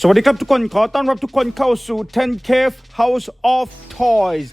สวัสดีครับทุกคนขอต้อนรับทุกคนเข้าสู่ 10 Cave House of Toys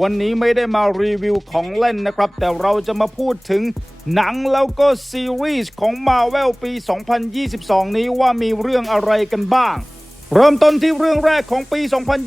วันนี้ไม่ได้มารีวิวของเล่นนะครับ แต่เราจะมาพูดถึงหนังแล้วก็ซีรีส์ของ Marvel ปี 2022 นี้ว่ามีเรื่องอะไรกันบ้าง เริ่มต้นที่เรื่องแรกของปี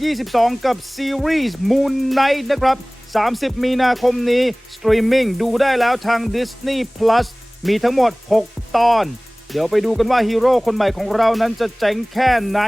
2022 กับซีรีส์ Moon Knight นะครับ 30 มีนาคมนี้สตรีมมิ่งดูได้แล้วทาง Disney Plus มีทั้งหมด 6 ตอน เดี๋ยวไปดูกันว่าฮีโร่คนใหม่ของเรานั้นจะเจ๋งแค่ไหน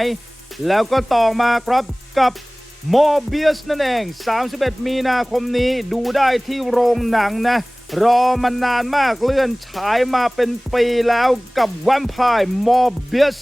แล้วก็ต่อมาครับกับโมเบียสนั่นเอง 31 มีนาคมนี้ดูได้ที่โรงหนังนะ รอมานานมากเลื่อนฉายมาเป็นปีแล้วกับแวมไพร์โมเบียส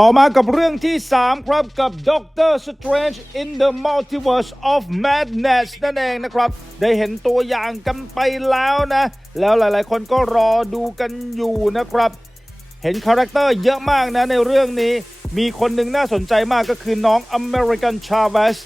ต่อมากับเรื่องที่ 3 ครับกับ Doctor Strange in the Multiverse of Madness นั่นเองนะครับ ได้เห็นตัวอย่างกันไปแล้วนะ แล้วหลายๆ คนก็รอดูกันอยู่นะครับ เห็นคาแรคเตอร์เยอะมากนะในเรื่องนี้ มีคนหนึ่งน่าสนใจมากก็คือน้อง American Chavez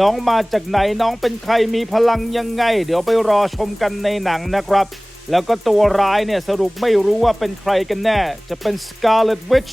น้องมาจากไหนน้องเป็นใครมีพลังยังไง เดี๋ยวไปรอชมกันในหนังนะครับ แล้วก็ตัวร้ายเนี่ยสรุปไม่รู้ว่าเป็นใครกันแน่ จะเป็น Scarlet Witch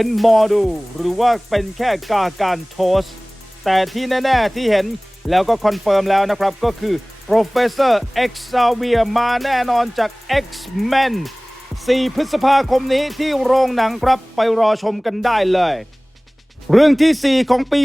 เป็นมอดูหรือว่าเป็นแค่กาการโทส แต่ที่แน่ ๆ ที่เห็นแล้วก็คอนเฟิร์มแล้วนะครับ ก็คือ Professor Xavier มาแน่นอนจาก X-Men 4 พฤษภาคมนี้ที่โรงหนังครับไปรอชมกันได้เลย เรื่องที่ 4 ของปี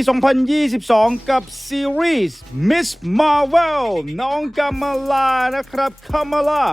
2022 กับซีรีส์ Miss Marvel น้องกามาลานะครับคามาลา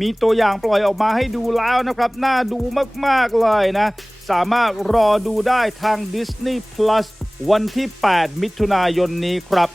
มีตัวอย่างปล่อยออกมาให้ดูแล้วนะครับ น่าดูมากๆเลยนะ สามารถรอดูได้ทาง Disney Plus วันที่ 8 มิถุนายนนี้ครับ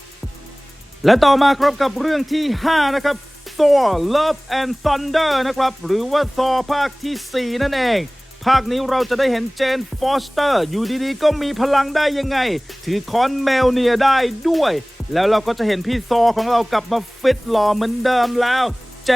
และต่อมาครับกับเรื่องที่ 5 นะครับ Thor Love and Thunder นะครับ หรือว่า Thor ภาคที่ 4 นั่นเองภาคนี้เราจะได้เห็นเจนฟอสเตอร์ อยู่ดีๆ ก็มีพลังได้ยังไง ถือค้อนแมวเนียได้ด้วย แล้วเราก็จะเห็นพี่ซอของเรากลับมาฟิตหล่อเหมือนเดิมแล้ว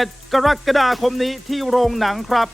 7 กรกฎาคมนี้ที่โรงหนังครับ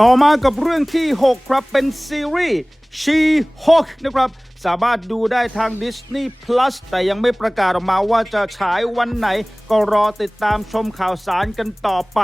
ต่อมากับเรื่องที่ 6 ครับเป็นซีรีส์ She-Hulk นะครับสามารถดูได้ทาง Disney Plus แต่ยังไม่ประกาศออกมาว่าจะฉายวันไหน ก็รอติดตามชมข่าวสารกันต่อไป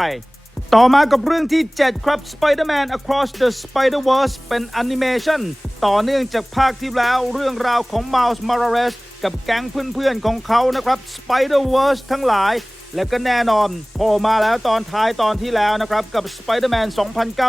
ต่อมากับเรื่องที่ 7 ครับ Spider-Man Across the Spider-Verse เป็นแอนิเมชันต่อเนื่องจากภาคที่แล้วเรื่องราวของ Miles Morales กับแก๊งเพื่อนๆของเขานะครับ Spider-Verse ทั้งหลาย และก็แน่นอนโผล่มาแล้วตอนท้ายตอนที่แล้วนะครับ กับ Spider-Man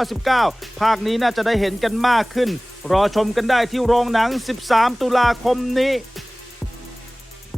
2099 ภาคนี้น่าจะได้เห็นกันมากขึ้น รอชมกันได้ที่โรงหนัง 13 ตุลาคมนี้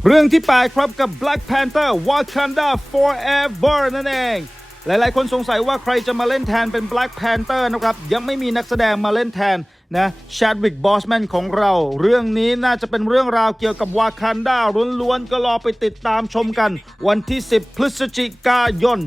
เรื่องที่ 8 ครับกับ Black Panther Wakanda Forever นั่นเอง หลายๆ คนสงสัยว่าใครจะมาเล่นแทนเป็น Black Panther นะครับ ยังไม่มีนักแสดงมาเล่นแทนนะ Chadwick Boseman ของเรา เรื่องนี้น่าจะเป็นเรื่องราวเกี่ยวกับ Wakanda ล้วนๆ ก็รอไปติดตามชมกัน วันที่ 10 พฤศจิกายน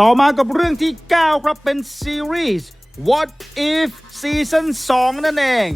ต่อมากับเรื่องที่ 9 ครับเป็นซีรีส์ What If Season 2 นั่นเอง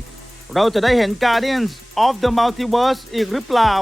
เราจะได้เห็น Guardians of the Multiverse อีกหรือเปล่า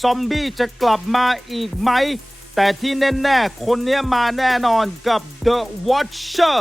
ซอมบี้จะกลับมาอีกไหม แต่ที่แน่ๆ คนนี้มาแน่นอนกับ The Watcher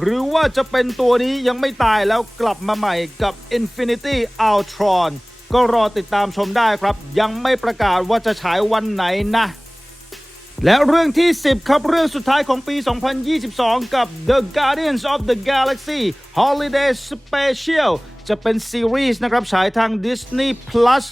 หรือว่าจะเป็นตัวนี้ยังไม่ตายแล้วกลับมาใหม่กับ Infinity Ultron ก็รอติดตามชมได้ครับ ยังไม่ประกาศว่าจะฉายวันไหนนะ และเรื่องที่ 10 ครับ เรื่องสุดท้ายของปี 2022 กับ The Guardians of the Galaxy Holiday Special จะเป็นซีรีส์นะครับฉายทาง Disney Plus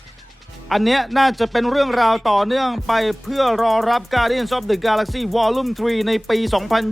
อันเนี้ยน่าจะเป็นเรื่องราวต่อเนื่องไปเพื่อรอรับ Guardians of the Galaxy Volume 3 ในปี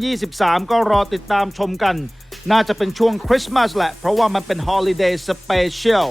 2023 ก็รอติดตามชมกัน น่าจะเป็นช่วงคริสต์มาสแหละ เพราะว่ามันเป็น Holiday Special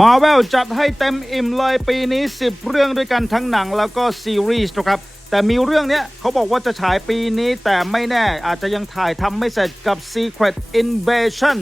มาเวลจัดให้เต็มอิ่มเลยปีนี้ 10 เรื่องด้วยกันทั้งหนังแล้วก็ซีรีส์นะครับ แต่มีเรื่องเนี้ยเขาบอกว่าจะฉายปีนี้แต่ไม่แน่อาจจะยังถ่ายทำไม่เสร็จกับ Secret Invasion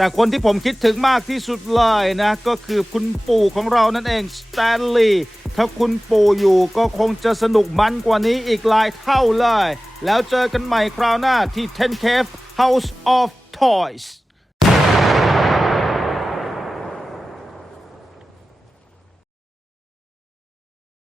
แต่คนที่ผมคิดถึงมากที่สุดเลยนะ ก็คือคุณปู่ของเรานั่นเองสแตนลีย์ถ้าคุณปู่อยู่ก็คงจะสนุกมันกว่านี้อีกหลายเท่าเลย แล้วเจอกันใหม่คราวหน้าที่ 10 Cave House of Toys